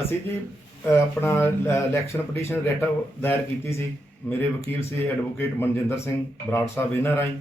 ਅਸੀਂ ਜੀ ਅ, ਆਪਣਾ ਇਲੈਕਸ਼ਨ ਪਟੀਸ਼ਨ ਰੈਟ ਦਾਇਰ ਕੀਤੀ ਸੀ। ਮੇਰੇ ਵਕੀਲ ਸੀ ਐਡਵੋਕੇਟ ਮਨਜਿੰਦਰ ਸਿੰਘ ਬਰਾੜ ਸਾਹਿਬ ਇਹਨਾਂ ਰਾਹੀਂ।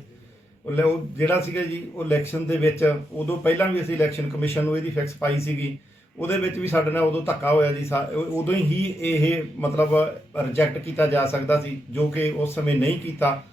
ਉਹ ਲੈ- ਉਹ ਜਿਹੜਾ ਸੀਗਾ ਜੀ ਉਹ ਇਲੈਕਸ਼ਨ ਦੇ ਵਿੱਚ ਉਦੋਂ ਪਹਿਲਾਂ ਵੀ ਅਸੀਂ ਇਲੈਕਸ਼ਨ ਕਮਿਸ਼ਨ ਨੂੰ ਇਹਦੀ ਫਿਕਸ ਪਾਈ ਸੀਗੀ। ਉਹਦੇ ਵਿੱਚ ਵੀ ਸਾਡੇ ਨਾਲ ਉਦੋਂ ਧੱਕਾ ਹੋਇਆ ਜੀ ਸਾ- ਉਹ- ਉਦੋਂ ਹੀ ਇਹ ਮਤਲਬ ਰਿਜੈਕਟ ਕੀਤਾ ਜਾ ਸਕਦਾ ਸੀ ਜੋ ਕਿ ਉਸ ਸਮੇਂ ਨਹੀਂ ਕੀਤਾ।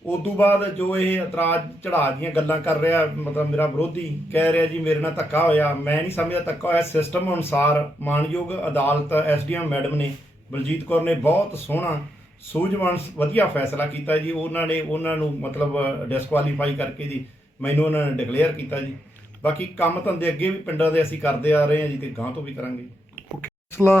ਉਸ ਤੋਂ ਬਾਅਦ ਜੋ ਇਹ ਇਤਰਾਜ਼ ਚੜਾ ਦੀਆਂ ਗੱਲਾਂ ਕਰ ਰਿਹਾ, ਮਤਲਬ ਮੇਰਾ ਵਿਰੋਧੀ ਕਹਿ ਰਿਹਾ ਜੀ, ਮੇਰੇ ਨਾਲ ਧੱਕਾ ਹੋਇਆ। ਮੈਂ ਨਹੀਂ ਸਮਝਦਾ ਧੱਕਾ ਹੋਇਆ। ਸਿਸਟਮ ਅਨੁਸਾਰ ਮਾਨਯੋਗ ਅਦਾਲਤ, ਐਸਡੀਐਮ ਮੈਡਮ ਨੇ ਬਲਜੀਤ ਕੌਰ ਨੇ ਬਹੁਤ ਸੋਹਣਾ, ਸੂਝਵਾਨ, ਵਧੀਆ ਫੈਸਲਾ ਕੀਤਾ ਜੀ। ਉਹਨਾਂ ਨੇ ਉਹਨਾਂ ਨੂੰ ਮਤਲਬ ਡਿਸਕੁਆਲੀਫਾਈ ਕਰਕੇ ਜੀ, ਮੈਨੂੰ ਉਹਨਾਂ ਨੇ ਡਿਕਲੇਅਰ ਕੀਤਾ ਜੀ। ਬਾਕੀ ਕੰਮ ਧੰਦੇ ਅੱਗੇ ਵੀ ਪਿੰਡਾਂ ਦੇ ਅਸੀਂ ਕਰਦੇ ਆ ਰਹੇ ਹਾਂ ਜੀ ਤੇ ਗਾਂ ਤੋਂ ਵੀ ਕਰਾਂਗੇ ਫੈਸਲਾ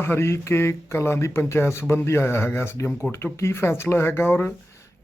ਹਰੀ ਕੇ ਕਲਾਂ ਦੀ ਪੰਚਾਇਤ ਸੰਬੰਧੀ ਆਇਆ ਹੈਗਾ ਐਸਡੀਐਮ ਕੋਰਟ ਚੋਂ। ਕੀ ਫੈਸਲਾ ਹੈਗਾ ਔਰ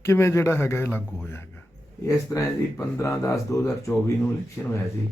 ਕਿਵੇਂ ਜਿਹੜਾ ਹੈਗਾ ਇਹ ਲਾਗੂ ਹੋਇਆ ਹੈਗਾ? ਇਸ ਤਰ੍ਹਾਂ ਜੀ 15 10 2024 ਨੂੰ ਇਲੈਕਸ਼ਨ ਹੋਇਆ ਸੀ।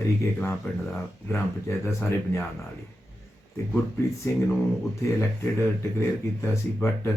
ਹਰੀਕੇ ਕਲਾਂ ਪਿੰਡ ਦਾ, ਗ੍ਰਾਮ ਪੰਚਾਇਤ ਦਾ, ਸਾਰੇ ਪੰਜਾਬ ਨਾਲ ਹੀ। ਤੇ ਗੁਰਪ੍ਰੀਤ ਸਿੰਘ ਨੂੰ ਉੱਥੇ ਇਲੈਕਟਿਡ ਡਿਕਲੇਅਰ ਕੀਤਾ ਸੀ ਬਟ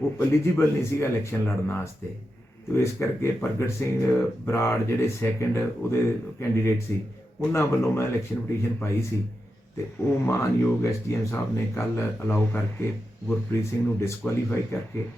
ਉਹ ਐਲੀਜੀਬਲ ਨਹੀਂ ਸੀਗਾ ਇਲੈਕਸ਼ਨ ਲੜਨ ਵਾਸਤੇ। ਤੇ ਇਸ ਕਰਕੇ ਪ੍ਰਗਟ ਸਿੰਘ ਬਰਾੜ ਜਿਹੜੇ ਸੈਕੰਡ ਉਹਦੇ ਕੈਂਡੀਡੇਟ ਸੀ, ਉਹਨਾਂ ਵੱਲੋਂ ਮੈਂ ਇਲੈਕਸ਼ਨ ਪਟੀਸ਼ਨ ਪਾਈ ਸੀ। ਤੇ ਉਹ ਮਾਨਯੋਗ ਐਸਟੀਐਮ ਸਾਹਿਬ ਨੇ ਕੱਲ ਅਲਾਉ ਕਰਕੇ ਗੁਰਪ੍ਰੀਤ ਸਿੰਘ ਨੂੰ ਡਿਸਕੁਆਲੀਫਾਈ ਕਰਕੇ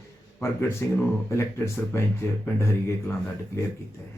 ਪ੍ਰਗਟ ਸਿੰਘ ਨੂੰ ਇਲੈਕਟਿਡ ਸਰਪੰਚ ਪਿੰਡ ਹਰੀਕੇ ਕਲਾਂ ਦਾ ਡਿਕਲੇਅਰ ਕੀਤਾ ਹੈ।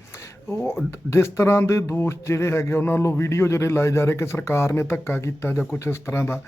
ਉਹ ਜਿਸ ਤਰ੍ਹਾਂ ਦੇ ਦੋਸ਼ ਜਿਹੜੇ ਹੈਗੇ ਉਹਨਾਂ ਵੱਲੋਂ ਵੀਡੀਓ ਜਿਹੜੇ ਲਾਏ ਜਾ ਰਹੇ ਕਿ ਸਰਕਾਰ ਨੇ ਧੱਕਾ ਕੀਤਾ ਜਾਂ ਕੁਝ ਇਸ ਤਰ੍ਹਾਂ ਦਾ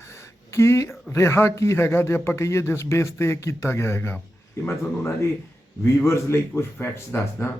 ਕੀ ਰਿਹਾ ਕੀ ਹੈਗਾ ਜੇ ਆਪਾਂ ਕਹੀਏ ਜਿਸ ਬੇਸ ਤੇ ਇਹ ਕੀਤਾ ਗਿਆ ਹੈਗਾ? ਕਿ ਮੈਂ ਤੁਹਾਨੂੰ ਨਾ ਜੀ ਵੀਵਰਸ ਲਈ ਕੁਝ ਫੈਕਟਸ ਦੱਸਦਾ।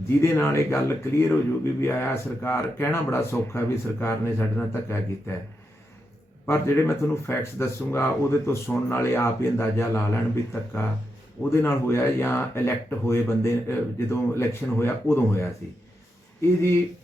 ਜਿਹਦੇ ਨਾਲ ਇਹ ਗੱਲ ਕਲੀਅਰ ਹੋ ਜੂਗੀ ਵੀ ਆਇਆ ਸਰਕਾਰ ਕਹਿਣਾ ਬੜਾ ਸੌਖਾ ਵੀ ਸਰਕਾਰ ਨੇ ਸਾਡੇ ਨਾਲ ਧੱਕਾ ਕੀਤਾ ਹੈ। ਪਰ ਜਿਹੜੇ ਮੈਂ ਤੁਹਾਨੂੰ ਫੈਕਟਸ ਦੱਸੂਗਾ ਉਹਦੇ ਤੋਂ ਸੁਣਨ ਵਾਲੇ ਆਪ ਹੀ ਅੰਦਾਜ਼ਾ ਲਾ ਲੈਣ ਵੀ ਧੱਕਾ ਉਹਦੇ ਨਾਲ ਹੋਇਆ ਜਾਂ ਇਲੈਕਟ ਹੋਏ ਬੰਦੇ ਜਦੋਂ ਇਲੈਕਸ਼ਨ ਹੋਇਆ, ਉਦੋਂ ਹੋਇਆ ਸੀ। ਇਹਦੀ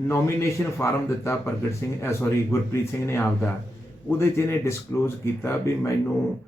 ਨੋਮੀਨੇਸ਼ਨ ਫਾਰਮ ਦਿੱਤਾ ਪ੍ਰਗਟ ਸਿੰਘ ਸੌਰੀ ਗੁਰਪ੍ਰੀਤ ਸਿੰਘ ਨੇ ਆਪਦਾ। ਉਹਦੇ 'ਚ ਇਹਨੇ ਡਿਸਕਲੋਜ਼ ਕੀਤਾ ਵੀ ਮੈਨੂੰ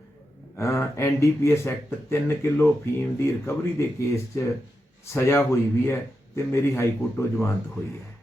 ਐਨਡੀਪੀਐਸ ਐਕਟ 3 ਕਿਲੋ ਫੀਮ ਦੀ ਰਿਕਵਰੀ ਦੇ ਕੇਸ 'ਚ ਸਜ਼ਾ ਹੋਈ ਵੀ ਹੈ ਤੇ ਮੇਰੀ ਹਾਈ ਕੋਰਟੋਂ ਜ਼ਮਾਨਤ ਹੋਈ ਹੈ।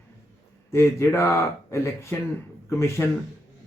ਤੇ ਜਿਹੜਾ ਇਲੈਕਸ਼ਨ ਕਮਿਸ਼ਨ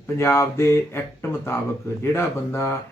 ਪੰਜਾਬ ਦੇ ਐਕਟ ਮੁਤਾਬਕ ਜਿਹੜਾ ਬੰਦਾ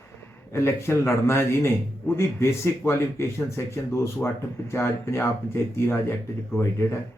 ਇਲੈਕਸ਼ਨ ਲੜਨਾ ਜਿਹਨੇ ਉਹਦੀ basic qualification section 208 Punjab Punjab Panchayati Raj act 'ਚ ਪ੍ਰੋਵਾਈਡਡ ਹੈ।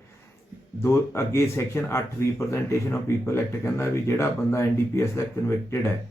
ਦੋ, ਅੱਗੇ section 8 representation of people act ਕਹਿੰਦਾ ਵੀ ਜਿਹੜਾ ਬੰਦਾ ਐਨਡੀਪੀਐਸ ਦਾ ਕਨਵਿਕਟਡ ਹੈ,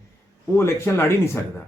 ਉਹ ਇਲੈਕਸ਼ਨ ਲੜ ਹੀ ਨਹੀਂ ਸਕਦਾ।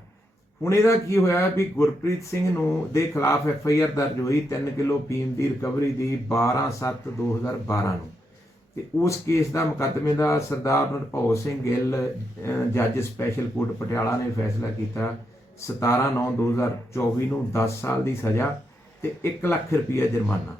ਹੁਣ ਇਹਦਾ ਕੀ ਹੋਇਆ ਵੀ ਗੁਰਪ੍ਰੀਤ ਸਿੰਘ ਨੂੰ, ਦੇ ਖਿਲਾਫ ਐਫ ਆਈ ਆਰ ਦਰਜ ਹੋਈ 3 ਕਿਲੋ ਪੀਮ ਦੀ ਰਿਕਵਰੀ ਦੀ 12/7/2012 ਨੂੰ। ਤੇ ਉਸ ਕੇਸ ਦਾ ਮੁਕੱਦਮੇ ਦਾ ਸਰਦਾਰ ਨਰਪਾਲ ਸਿੰਘ ਗਿੱਲ ਜੱਜ ਸਪੈਸ਼ਲ ਕੋਰਟ ਪਟਿਆਲਾ ਨੇ ਫੈਸਲਾ ਕੀਤਾ। 17/9/2024 ਨੂੰ 10 ਸਾਲ ਦੀ ਸਜ਼ਾ ਤੇ 1 ਲੱਖ ਰੁਪਈਆ ਜੁਰਮਾਨਾ।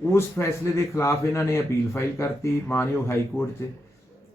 ਉਸ ਫੈਸਲੇ ਦੇ ਖਿਲਾਫ ਇਹਨਾਂ ਨੇ ਅਪੀਲ ਫਾਈਲ ਕਰਤੀ ਮਾਨਯੋਗ ਹਾਈ ਕੋਰਟ 'ਚ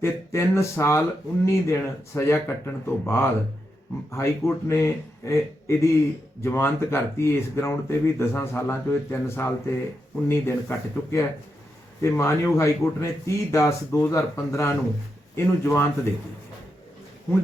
ਤੇ 3 ਸਾਲ 19 ਦਿਨ ਸਜ਼ਾ ਕੱਟਣ ਤੋਂ ਬਾਅਦ ਹਾਈ ਕੋਰਟ ਨੇ ਇਹਦੀ ਜ਼ਮਾਨਤ ਕਰਤੀ। ਇਸ ਗਰਾਊਂਡ ਤੇ ਵੀ 10 ਸਾਲਾਂ ਚੋਂ ਇਹ 3 ਸਾਲ ਤੇ 19 ਦਿਨ ਕੱਟ ਚੁੱਕਿਆ ਹੈ ਤੇ ਮਾਨਯੋਗ ਹਾਈ ਕੋਰਟ ਨੇ 30 10 2015 ਨੂੰ ਇਹਨੂੰ ਜ਼ਮਾਨਤ ਦੇ ਦਿੱਤੀ। ਹੁਣ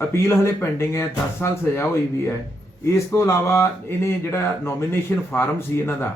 ਅਪੀਲ ਹਲੇ ਪੈਂਡਿੰਗ ਹੈ 10 ਸਾਲ ਸਜ਼ਾ ਹੋਈ ਵੀ ਹੈ। ਇਸ ਤੋਂ ਇਲਾਵਾ ਇਹਨੇ ਜਿਹੜਾ ਨੋਮੀਨੇਸ਼ਨ ਫਾਰਮ ਸੀ ਇਹਨਾਂ ਦਾ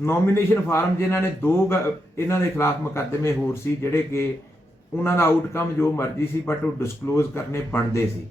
ਨੋਮੀਨੇਸ਼ਨ ਫਾਰਮ ਜਿਨ੍ਹਾਂ ਨੇ ਦੋ ਇਹਨਾਂ ਦੇ ਖਿਲਾਫ ਮੁਕੱਦਮੇ ਹੋਰ ਸੀ, ਜਿਹੜੇ ਕਿ ਉਹਨਾਂ ਦਾ ਆਊਟਕਮ ਜੋ ਮਰਜ਼ੀ ਸੀ ਬਟ ਉਹ ਡਿਸਕਲੋਜ਼ ਕਰਨੇ ਬਣਦੇ ਸੀ।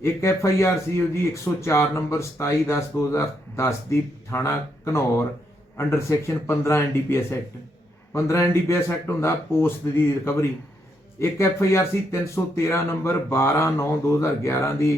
ਇੱਕ ਐਫ ਆਈ ਆਰ ਸੀ ਉਹਦੀ 104 ਨੰਬਰ 27 10 2010 ਦੀ ਥਾਣਾ Ghanaur under section 15 NDPS act 15 NDPS act ਹੁੰਦਾ ਪੋਸਟ ਦੀ ਰਿਕਵਰੀ ਇੱਕ ਐਫ ਆਈ ਆਰ ਸੀ 313 ਨੰਬਰ 12 9 2011 ਦੀ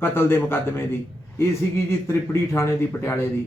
ਕਤਲ ਦੇ ਮੁਕੱਦਮੇ ਦੀ। ਇਹ ਸੀਗੀ ਜੀ ਤ੍ਰਿਪੜੀ ਥਾਣੇ ਦੀ, ਪਟਿਆਲੇ ਦੀ।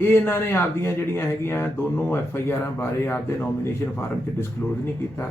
ਇਹ ਇਹਨਾਂ ਨੇ ਆਪਦੀਆਂ ਜਿਹੜੀਆਂ ਹੈਗੀਆਂ ਦੋਨੋਂ ਐਫ ਆਈ ਆਰਾਂ ਬਾਰੇ ਆਪਦੇ ਨੋਮੀਨੇਸ਼ਨ ਫਾਰਮ 'ਚ ਡਿਸਕਲੋਜ਼ ਨਹੀਂ ਕੀਤਾ।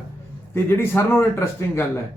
ਤੇ ਜਿਹੜੀ ਸਾਰਿਆਂ ਨਾਲੋਂ ਇੰਟਰਸਟਿੰਗ ਗੱਲ ਹੈ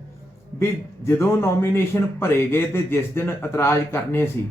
ਵੀ ਜਦੋਂ ਨੋਮੀਨੇਸ਼ਨ ਭਰੇ ਗਏ ਤੇ ਜਿਸ ਦਿਨ ਇਤਰਾਜ਼ ਕਰਨੇ ਸੀ,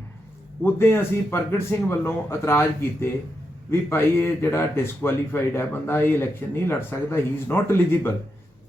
ਉਦੋਂ ਅਸੀਂ ਪ੍ਰਗਟ ਸਿੰਘ ਵੱਲੋਂ ਇਤਰਾਜ਼ ਕੀਤੇ ਵੀ ਭਾਈ ਇਹ ਜਿਹੜਾ ਡਿਸਕੁਆਲੀਫਾਈਡ ਹੈ ਬੰਦਾ, ਇਹ ਇਲੈਕਸ਼ਨ ਨਹੀਂ ਲੜ ਸਕਦਾ ਹੀ ਇਜ਼ ਨਾਟ ਐਲੀਜੀਬਲ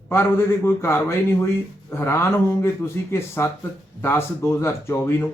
ਪਰ ਉਹਦੇ ਤੇ ਕੋਈ ਕਾਰਵਾਈ ਨਹੀਂ ਹੋਈ। ਹੈਰਾਨ ਹੋਵੋਗੇ ਤੁਸੀਂ ਕਿ 7 10 2024 ਨੂੰ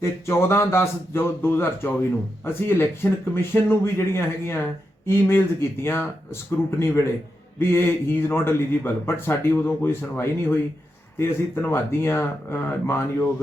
ਤੇ 14 10 ਜੋ 2024 ਨੂੰ ਅਸੀਂ ਇਲੈਕਸ਼ਨ ਕਮਿਸ਼ਨ ਨੂੰ ਵੀ ਜਿਹੜੀਆਂ ਹੈਗੀਆਂ ਈਮੇਲਸ ਕੀਤੀਆਂ ਸਕਰੂਟਨੀ ਵੇਲੇ ਵੀ ਇਹ ਹੀ ਇਜ਼ ਨਾਟ ਐਲੀਜੀਬਲ। ਬਟ ਸਾਡੀ ਉਦੋਂ ਕੋਈ ਸੁਣਵਾਈ ਨਹੀਂ ਹੋਈ ਤੇ ਅਸੀਂ ਧੰਨਵਾਦੀ ਹਾਂ ਮਾਨਯੋਗ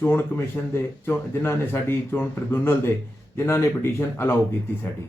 ਚੋਣ ਕਮਿਸ਼ਨ ਦੇ, ਚੋ- ਜਿਨ੍ਹਾਂ ਨੇ ਸਾਡੀ ਚੋਣ ਟ੍ਰਿਬਿਊਨਲ ਦੇ, ਜਿਨ੍ਹਾਂ ਨੇ ਪਟੀਸ਼ਨ ਅਲਾਉ ਕੀਤੀ ਸਾਡੀ।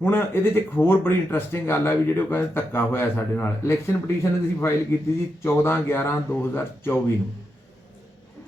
ਹੁਣ ਇਹਦੇ 'ਚ ਇੱਕ ਹੋਰ ਬੜੀ ਇੰਟਰਸਟਿੰਗ ਗੱਲ ਆ ਵੀ ਜਿਹੜੇ ਉਹ ਕਹਿੰਦੇ ਧੱਕਾ ਹੋਇਆ ਸਾਡੇ ਨਾਲ। ਇਲੈਕਸ਼ਨ ਪਟੀਸ਼ਨ ਅਸੀਂ ਫਾਈਲ ਕੀਤੀ ਸੀ 14 11 2024 ਨੂੰ।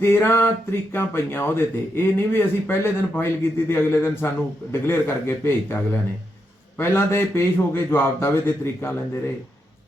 13 ਤਰੀਕਾਂ ਪਈਆਂ ਉਹਦੇ ਤੇ। ਇਹ ਨਹੀਂ ਵੀ ਅਸੀਂ ਪਹਿਲੇ ਦਿਨ ਫਾਈਲ ਕੀਤੀ ਤੇ ਅਗਲੇ ਦਿਨ ਸਾਨੂੰ ਡਿਕਲੇਅਰ ਕਰਕੇ ਭੇਜਤਾ ਅਗਲਿਆਂ ਨੇ। ਪਹਿਲਾਂ ਤਾਂ ਇਹ ਪੇਸ਼ ਹੋ ਕੇ ਜਵਾਬ ਦਾਵੇ ਤੇ ਤਰੀਕਾ ਲੈਂਦੇ ਰਹੇ।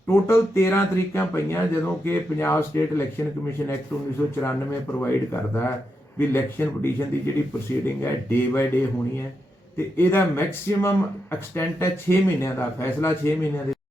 ਟੋਟਲ 13 ਤਰੀਕਾਂ ਪਈਆਂ ਜਦੋਂ ਕਿ Punjab state election commission act 1994 provide ਕਰਦਾ ਵੀ ਇਲੈਕਸ਼ਨ ਪਟੀਸ਼ਨ ਦੀ ਜਿਹੜੀ ਪ੍ਰੋਸੀਡਿੰਗ ਹੈ ਡੇ ਬਾਈ ਡੇ ਹੋਣੀ ਹੈ। ਤੇ ਇਹਦਾ ਮੈਕਸਿਮਮ ਐਕਸਟੈਂਟ ਹੈ 6 ਮਹੀਨਿਆਂ ਦਾ ਫੈਸਲਾ 6 ਮਹੀਨਿਆਂ ਦੇ